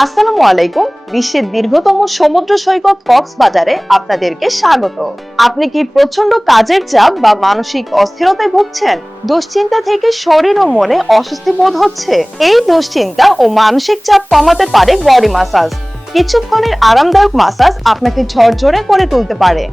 আসসালামু আলাইকুম, বিশ্বের দীর্ঘতম সমুদ্র সৈকত কক্সবাজারে আপনাদেরকে স্বাগত। আপনি কি প্রচণ্ড কাজের চাপ বা মানসিক অস্থিরতায় ভুগছেন? দুশ্চিন্তা থেকে শরীর ও মনে অস্বস্তি বোধ হচ্ছে। এই দুশ্চিন্তা ও মানসিক চাপ কমাতে পারে বডি মাসাজ কিছুক্ষণের আরামদায়ক মাসাজ আপনাকে ঝরঝরে করে তুলতে পারে।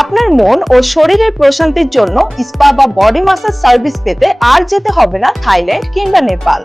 আপনার মন ও শরীরের প্রশান্তির জন্য স্পা বা বডি মাসাজ সার্ভিস পেতে আর যেতে হবে না থাইল্যান্ড কিংবা নেপাল।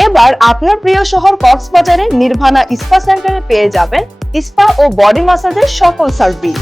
এবার আপনার প্রিয় শহর কক্সবাজারে নির্ভানা স্পা সেন্টারে পেয়ে যাবেন ইস্পা ও বডি মাসাজের সকল সার্ভিস।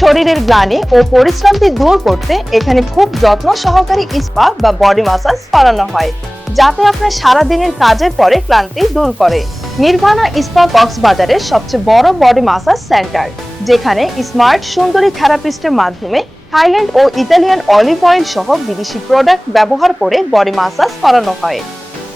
শরীরের গ্লানি ও পরিশ্রান্তি দূর করতে এখানে খুব যত্ন সহকারী ইস্পা বা বডি মাসাজ করানো হয়, যাতে আপনার সারাদিনের কাজের পরে ক্লান্তি দূর করে। নির্ভানা ইস্পা কক্সবাজারের সবচেয়ে বড় বডি মাসাজ সেন্টার, যেখানে স্মার্ট, সুন্দরী থেরাপিস্টের মাধ্যমে থাইল্যান্ড ও ইতালিয়ান অলিভ অয়েল সহ বিদেশি প্রোডাক্ট ব্যবহার করে বডি মাসাজ করানো হয়।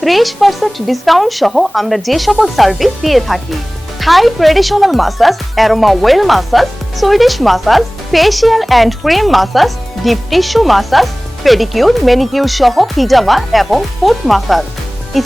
ত্রিশ পার্সেন্ট ডিসকাউন্ট সহ আমরা যে সকল সার্ভিস দিয়ে থাকি। Thai traditional massage aroma oil massage Swedish massage facial and cream massage deep tissue massage pedicure manicure সহ পিজামা এবং ফুট মাসাজ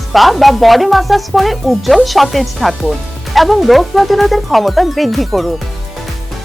স্পা বা বডি মাসাজ করে উজ্জ্বল সতেজ থাকুন এবং রোগ প্রতিরোধের ক্ষমতা বৃদ্ধি করুন।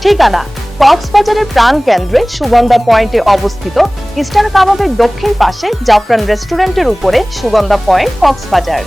ঠিকানা কক্সবাজারের প্রাণ কেন্দ্রে সুগন্ধা পয়েন্টে অবস্থিত ইস্টার কাবাবের দক্ষিণ পাশে জাফরান রেস্টুরেন্টের উপরে সুগন্ধা পয়েন্ট, কক্সবাজার।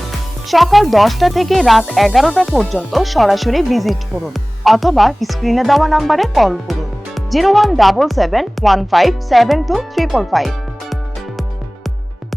সকাল দশটা থেকে রাত এগারোটা পর্যন্ত সরাসরি ভিজিট করুন অথবা স্ক্রিনে দেওয়া নাম্বারে কল করুন। Zero one double seven one five seven two triple five.